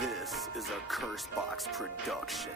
This is a Curse Box production.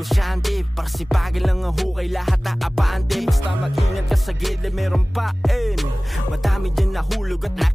Negosyante Parsipagan lang ang hukay, lahat aapante Basta mag-ingat ka sa gilid, meron pain Madami dyan nahulog at nakain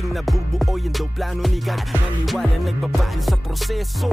Unti-unting nabubuo yan daw plano ni God. Naniwala nagbabagal sa proseso.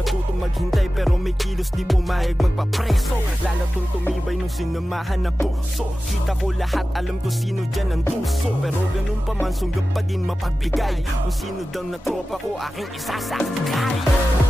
Natutong maghintay pero may kilos di pumayag magpapreso. Lalo tong tumibay nung sinamahan na puso. Kita ko lahat, alam ko sino dyan ang tuso Pero ganun pa man, sunggap pa din mapagbigay. Kung sino daw na tropa ko, aking isasakay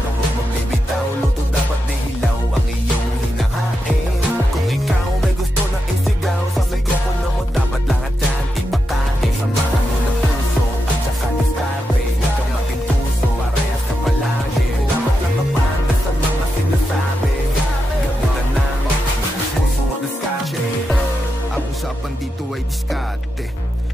ay diskarte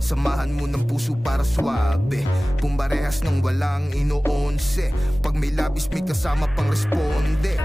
Samahan mo ng puso para swabe Pumbarehas ng walang inoonse. Pag may labis may kasama pang responde.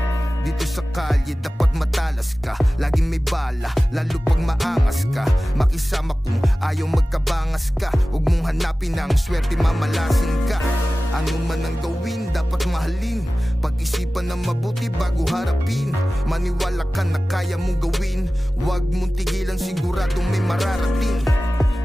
Dito sa kalye dapat matalas ka. Laging may bala, lalo pag maangas ka. Makisama kung ayaw magkabangas ka. Huwag mong hanapin ang swerte mamalasin ka. Ano man ang gawin dapat mahalin Pag-isipan ng mabuti bago harapin. Maniwala ka na kaya mong gawin. Huwag mong tigilan siguradong may mararating.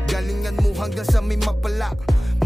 Galingan mo hanggang sa may mapala.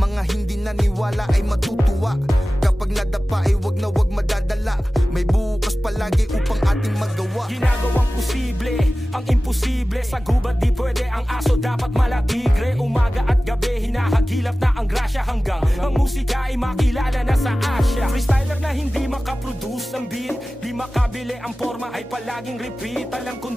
Mga hindi naniwala ay matutuwa. Kapag nadapa ay wag na wag madadala. May bukas palagi upang ating magawa. Ginagawang posible ang imposible Sa gubat di pwede. Ang aso dapat malatigre. Umaga at gabi hinahagilap na ang grasya Hanggang ang musika ay makilala na sa Asya Freestyler na hindi makaproduce ng beat Di makabili ang forma ay palaging repeat. Alam kung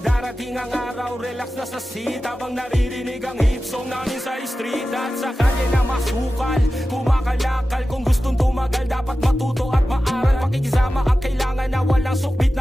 darating ang araw relax na sa seat. Habang naririnig ang hit song namin sa street. At sa kalye na masukal Kumakalakal. Kung gustong tumagal Dapat matuto at maaral. Pakikisama ang kailangan na walang sukbit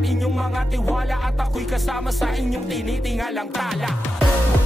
at inyong mga tiwala At ako'y kasama sa inyong tinitingalang tala.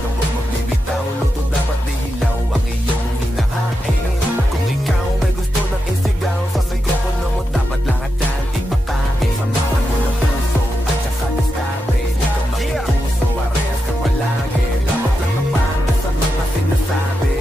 Huwag magbibitaw, luto dapat di hilaw ang iyong hinahain. Kung ikaw may gusto na isigaw Sa mikropono mo dapat lahat yan ipakain. Samahan mo ng puso at saka diskarte Huwag ka maging puso, parehas ka palagi. Dapat lang kapanda sa mga sinasabi.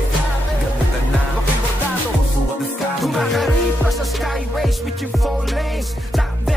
Gamitan na puso at diskarte Kumakarib pa sa skyways with your four lanes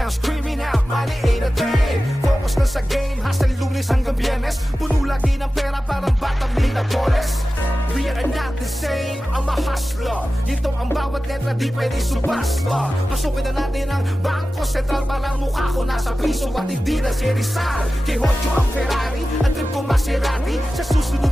Down, screaming out, money ain't a thing. Focus na sa game, hasta lunes hanggang biyernes. Puno lagi ng pera parang batang Minatoles We are not the same, I'm a hustler. Ito ang bawat letra, di pwede subasta Pasukin na natin ang Bangko Sentral Para mukha ko nasa piso at hindi na si Rizal. Kay Hojo ang Ferrari, ang trip ko Maserati. Sa susunod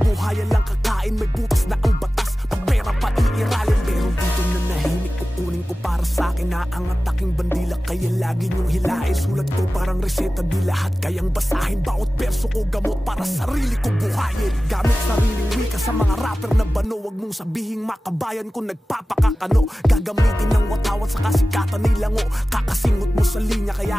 bansa Nabuhayan lang kakain, may butas na ang batas. Pag pera pa iiralin Pero dito na nahimik. Kukunin ko para sa akin Naangat aking bandila. Kaya Bayagin yung hilain Sulat ko parang reseta Di lahat. Kayang basahin Bawat perso ko gamot para sarili ko buhayin. Gamit sariling wika sa mga rapper na bano Huwag mong sabihing makabayan kung nagpapakakano. Gagamitin ng watawat sa kasikatan nilango Kakasingot mo sa linya kaya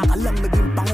ka lang naging pango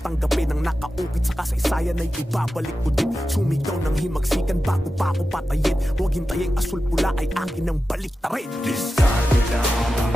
tanggapin Ang nakaupit sa kasaysayan ay ibabalik ko din. Sumigaw ng himagsikan bago pa ako patayin. Huwag hintayin asul pula ay akin ang balik. Tarin Diskarte lang ang